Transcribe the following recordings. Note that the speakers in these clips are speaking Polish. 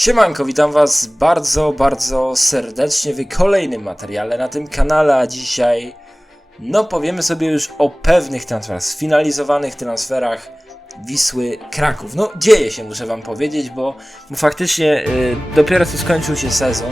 Siemanko, witam was bardzo, bardzo serdecznie w kolejnym materiale na tym kanale, a dzisiaj no powiemy sobie już o pewnych transferach, sfinalizowanych transferach Wisły Kraków. No dzieje się, muszę wam powiedzieć, bo, faktycznie y, dopiero co skończył się sezon,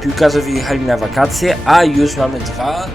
piłkarze wyjechali na wakacje, a już mamy dwa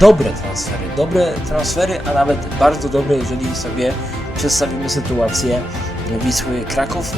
dobre transfery. Dobre transfery, a nawet bardzo dobre, jeżeli sobie przedstawimy sytuację Wisły Kraków.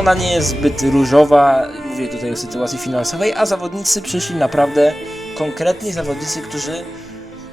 Ona nie jest zbyt różowa, mówię tutaj o sytuacji finansowej, a zawodnicy przyszli naprawdę konkretni zawodnicy, którzy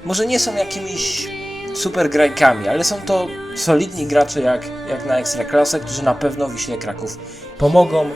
może nie są jakimiś super grajkami, ale są to solidni gracze jak, jak na Ekstraklasę, którzy na pewno Wiśle Kraków pomogą. E,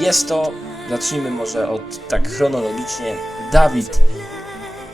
Jest to, zacznijmy może od tak chronologicznie, Dawid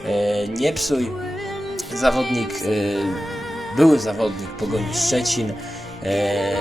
e, Niepsuj, zawodnik, e, były zawodnik Pogoni Szczecin, e,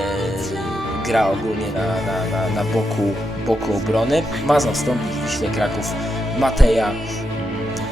gra ogólnie na, na, na, na boku, boku obrony, ma zastąpić Wiśle Kraków Mateja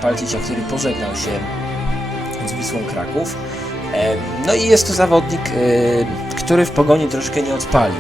Palcicia, który pożegnał się z Wisłą Kraków. E, No i jest to zawodnik, e, który w pogoni troszkę nie odpalił.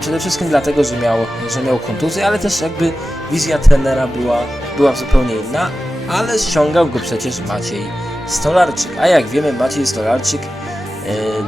Przede wszystkim dlatego, że miał, że miał kontuzję, ale też jakby wizja trenera była, była zupełnie inna, ale ściągał go przecież Maciej Stolarczyk. A jak wiemy, Maciej Stolarczyk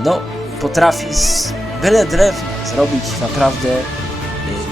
no, potrafi z byle drewna zrobić naprawdę e,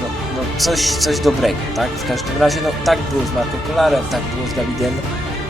no, no coś, coś dobrego, tak? W każdym razie, no tak było z Marco Kolarem, tak było z Dawidem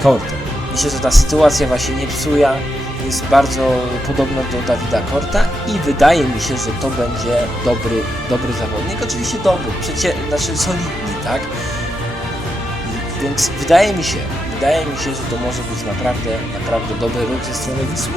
Kortem. Myślę, że ta sytuacja właśnie nie psuja, jest bardzo podobna do Dawida Korta i wydaje mi się, że to będzie dobry, dobry zawodnik. Oczywiście dobry, przecie, znaczy solidny, tak? Więc wydaje mi się, wydaje mi się, że to może być naprawdę, naprawdę dobry ruch ze strony Wisły.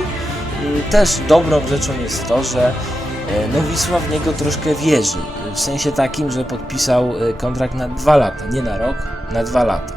Mm, Też dobrą rzeczą jest to, że e, no Wisła w niego troszkę wierzy. W sensie takim, że podpisał e, kontrakt na dwa lata, nie na rok, na dwa lata.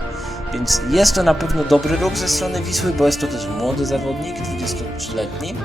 Więc jest to na pewno dobry ruch ze strony Wisły, bo jest to też młody zawodnik, 23-letni. Mm,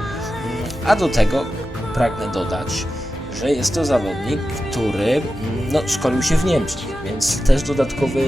A do tego pragnę dodać, że jest to zawodnik, który mm, no, szkolił się w Niemczech, więc też dodatkowy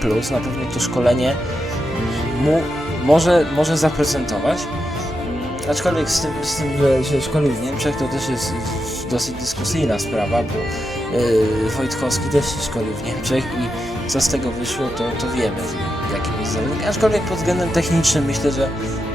plus, na pewno to szkolenie mu może, może zaprezentować. Aczkolwiek z tym, z tym, że szkolił w Niemczech, to też jest dosyć dyskusyjna sprawa, bo yy, Wojtkowski też się szkolił w Niemczech i co z tego wyszło, to, to wiemy, jakim jest zawodnik. Aczkolwiek pod względem technicznym myślę, że,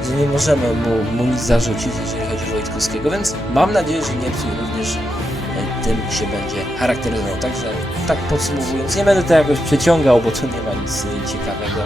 że nie możemy mu, mu nic zarzucić, jeżeli chodzi o Wojtkowskiego, więc mam nadzieję, że Niepsuj również e, tym się będzie charakteryzował. Także tak podsumowując, nie będę to jakoś przeciągał, bo to nie ma nic e, ciekawego.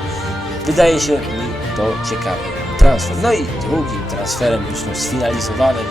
Wydaje się mi to ciekawy transfer. No i drugim transferem już no sfinalizowanym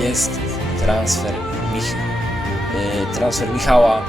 jest transfer, Mich e, transfer Michała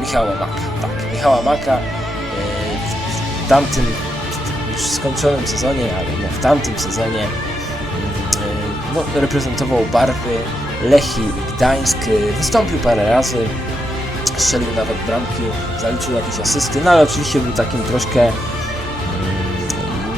Michała Maka. Tak, Michała Maka e, w tamtym już skończonym sezonie, ale no w tamtym sezonie e, no, reprezentował barwy Lechii Gdańsk, wystąpił parę razy, strzelił nawet bramki, zaliczył jakieś asysty, no ale oczywiście był takim troszkę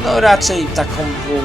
no raczej taką był,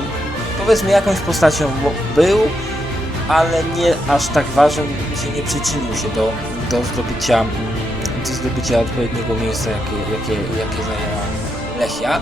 powiedzmy jakąś postacią był, ale nie aż tak ważnym się nie przyczynił się do, do zdobycia mm, do zdobycia odpowiedniego miejsca, jakie, jakie, jakie zajęła Lechia.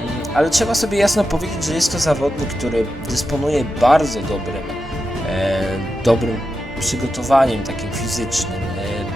Mm, Ale trzeba sobie jasno powiedzieć, że jest to zawodnik, który dysponuje bardzo dobrym, e, dobrym przygotowaniem takim fizycznym.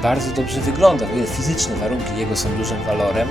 Bardzo dobrze wygląda, w ogóle fizyczne warunki jego są dużym walorem.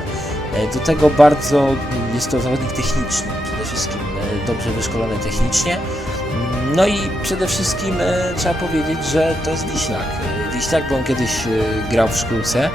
E, do tego bardzo mm, jest to zawodnik techniczny, przede wszystkim e, dobrze wyszkolony technicznie. Mm, No i przede wszystkim e, trzeba powiedzieć, że to jest Wiślak. E, Wiślak, bo on kiedyś grał w szkółce,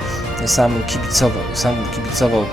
sam kibicował, sam kibicował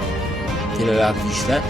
wiele lat Wiśle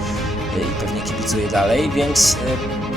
i pewnie kibicuje dalej, więc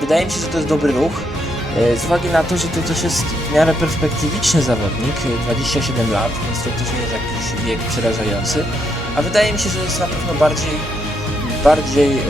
wydaje mi się, że to jest dobry ruch. E, Z uwagi na to, że to też jest w miarę perspektywiczny zawodnik, e, 27 lat, więc to też nie jest jakiś wiek przerażający, a wydaje mi się, że jest na pewno bardziej bardziej e,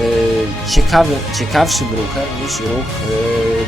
ciekawy, ciekawszym ruchem niż ruch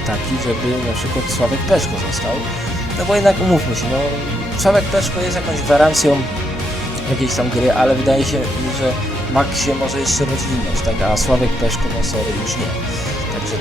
e, taki, żeby na przykład Sławek Peszko został. No bo jednak umówmy się, no Sławek Peszko jest jakąś gwarancją jakiejś tam gry, ale wydaje się mi, że Mak się może jeszcze rozwinąć, tak, a Sławek Peszko, no sorry, już nie.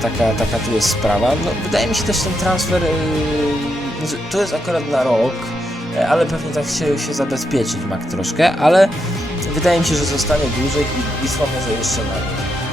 Taka, taka tu jest sprawa. No, wydaje mi się też ten transfer, yy, że to jest akurat na rok, e, ale pewnie tak się, się zabezpieczyć Mak troszkę, ale wydaje mi się, że zostanie dłużej i Wisła może jeszcze na,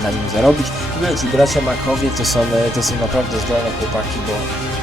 na nim zarobić. W ogóle ci bracia Makowie to są, e, to są naprawdę zdolne chłopaki, bo,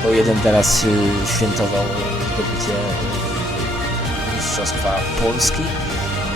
bo jeden teraz świętował zdobycie e, Mistrzostwa Polski,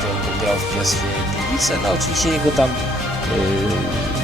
bo, bo grał w Piastwie Gliwice. No oczywiście jego tam,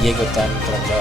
jego tam, prawda,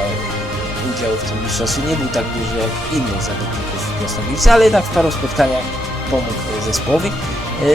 udział w tym mistrzostwie nie był tak duży jak innych zawodników Gliwice, ale jednak w paru spotkaniach pomógł zespołowi. Yy,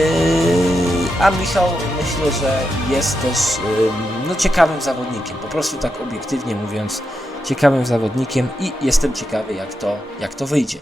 a Michał myślę, że jest też yy, no, ciekawym zawodnikiem, po prostu tak obiektywnie mówiąc, ciekawym zawodnikiem i jestem ciekawy jak to, jak to wyjdzie.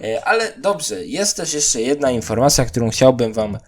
Yy, ale dobrze, jest też jeszcze jedna informacja, którą chciałbym Wam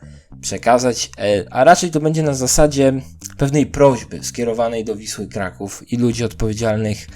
przekazać, a raczej to będzie na zasadzie pewnej prośby skierowanej do Wisły Kraków i ludzi odpowiedzialnych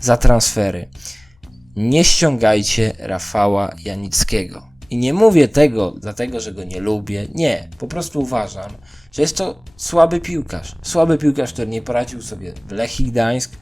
za transfery. Nie ściągajcie Rafała Janickiego. I nie mówię tego dlatego, że go nie lubię. Nie, po prostu uważam, że jest to słaby piłkarz. Słaby piłkarz, który nie poradził sobie w Lechii Gdańsk,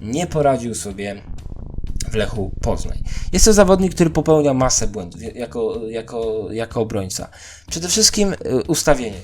nie poradził sobie w Lechu Poznań. Jest to zawodnik, który popełnia masę błędów jako, jako, jako obrońca. Przede wszystkim y, ustawienie.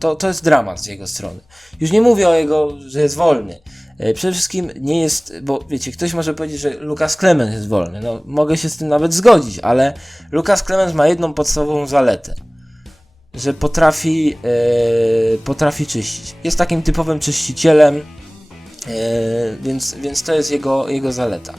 To, to jest dramat z jego strony. Już nie mówię o jego, że jest wolny. E, przede wszystkim nie jest, bo wiecie, ktoś może powiedzieć, że Lukas Clemens jest wolny. No, mogę się z tym nawet zgodzić, ale Lukas Clemens ma jedną podstawową zaletę. Że potrafi, e, potrafi czyścić. Jest takim typowym czyścicielem, e, więc, więc to jest jego, jego zaleta.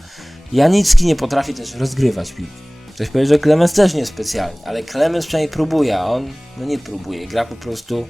Janicki nie potrafi też rozgrywać piłki. Ktoś powie, że Clemens też nie specjalnie, ale Clemens przynajmniej próbuje, a on no nie próbuje, gra po prostu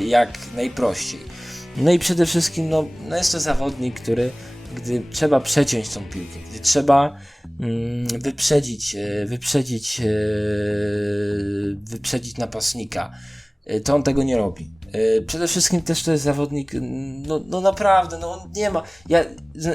jak najprościej. No i przede wszystkim, no, no jest to zawodnik, który gdy trzeba przeciąć tą piłkę, gdy trzeba mm, wyprzedzić, e, wyprzedzić, e, wyprzedzić napastnika, e, to on tego nie robi. Przede wszystkim też to jest zawodnik, no, no naprawdę, no on nie ma. Ja,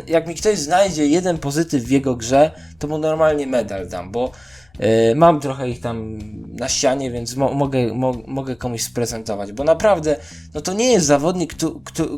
jak mi ktoś znajdzie jeden pozytyw w jego grze, to mu normalnie medal dam, bo mam trochę ich tam na ścianie, więc mo mogę, mo mogę komuś sprezentować, bo naprawdę, no to nie jest zawodnik,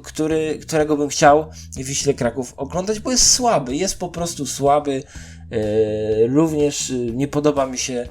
który, którego bym chciał w Wiśle Kraków oglądać, bo jest słaby, jest po prostu słaby. E, również e, nie podoba mi się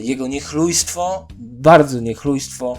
jego niechlujstwo, bardzo niechlujstwo,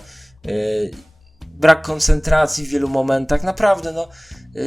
brak koncentracji w wielu momentach, naprawdę, no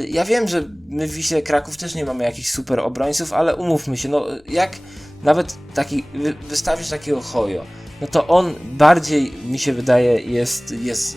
ja wiem, że my w Wiśle Kraków też nie mamy jakichś super obrońców, ale umówmy się, no jak nawet taki, wy, wystawisz takiego Hojo, no to on bardziej, mi się wydaje, jest, jest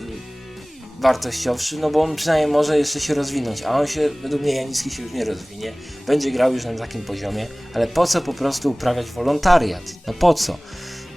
wartościowszy, no bo on przynajmniej może jeszcze się rozwinąć, a on się, według mnie Janicki się już nie rozwinie, będzie grał już na takim poziomie, ale po co po prostu uprawiać wolontariat? No po co?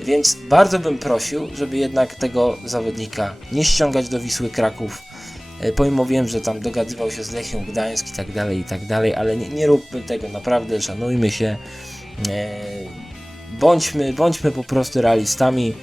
Więc bardzo bym prosił, żeby jednak tego zawodnika nie ściągać do Wisły Kraków, e, pomimo wiem, że tam dogadywał się z Lechią Gdańsk i tak dalej, i tak dalej, ale nie, nie róbmy tego, naprawdę szanujmy się, bądźmy, bądźmy po prostu realistami.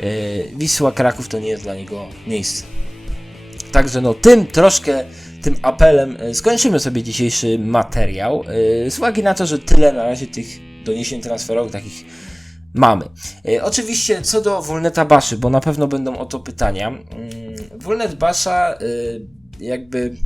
E, Wisła Kraków to nie jest dla niego miejsce. Także no tym troszkę, tym apelem e, skończymy sobie dzisiejszy materiał. Z uwagi na to, że tyle na razie tych doniesień transferowych takich mamy. Oczywiście co do Wolneta Baszy, bo na pewno będą o to pytania. Mm, Wolnet Basza jakby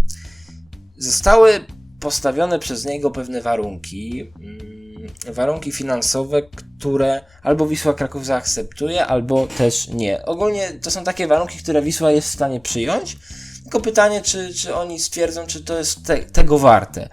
zostały postawione przez niego pewne warunki mm, warunki finansowe, które albo Wisła Kraków zaakceptuje, albo też nie. Ogólnie to są takie warunki, które Wisła jest w stanie przyjąć. Tylko pytanie, czy, czy oni stwierdzą, czy to jest te, tego warte.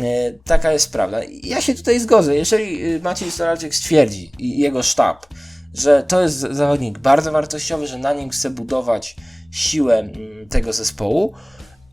E, taka jest prawda. Ja się tutaj zgodzę. Jeżeli y, Maciej Stolarczyk stwierdzi i jego sztab, że to jest zawodnik bardzo wartościowy, że na nim chce budować siłę mm, tego zespołu,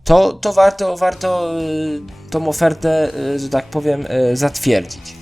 to, to warto, warto y, tą ofertę, y, że tak powiem, zatwierdzić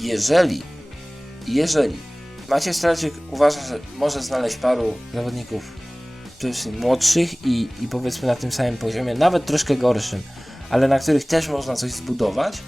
jeżeli, jeżeli Maciej Stralczyk uważa, że może znaleźć paru zawodników młodszych i, i powiedzmy na tym samym poziomie, nawet troszkę gorszym, ale na których też można coś zbudować,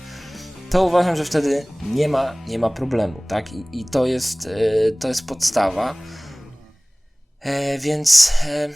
to uważam, że wtedy nie ma, nie ma problemu, tak? I, i to, jest, yy, to jest podstawa. E, więc e,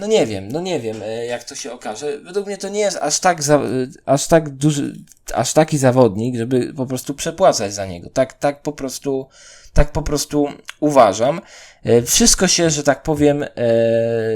no nie wiem, no nie wiem, e, jak to się okaże. Według mnie to nie jest aż tak, za, e, aż tak duży, aż taki zawodnik, żeby po prostu przepłacać za niego. Tak, tak po prostu, tak po prostu uważam. E, wszystko się, że tak powiem,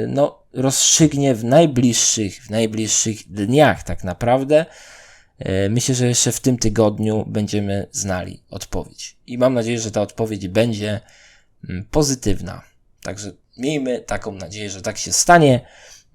no, rozstrzygnie w najbliższych, w najbliższych dniach, tak naprawdę. Myślę, że jeszcze w tym tygodniu będziemy znali odpowiedź. I mam nadzieję, że ta odpowiedź będzie mm, pozytywna. Także Miejmy taką nadzieję, że tak się stanie.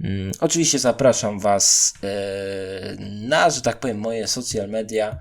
Hmm, oczywiście zapraszam Was e, na, że tak powiem, moje social media.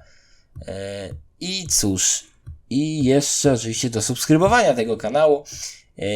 E, I cóż, i jeszcze oczywiście do subskrybowania tego kanału. Yy,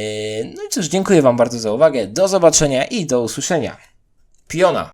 No i cóż, dziękuję Wam bardzo za uwagę. Do zobaczenia i do usłyszenia. Piona!